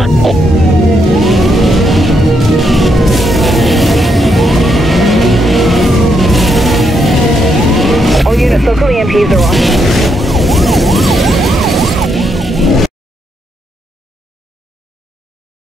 All units, local EMPs are on.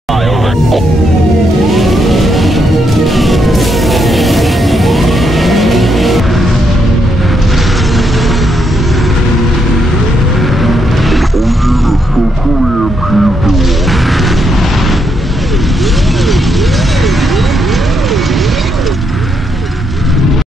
All units, local EMP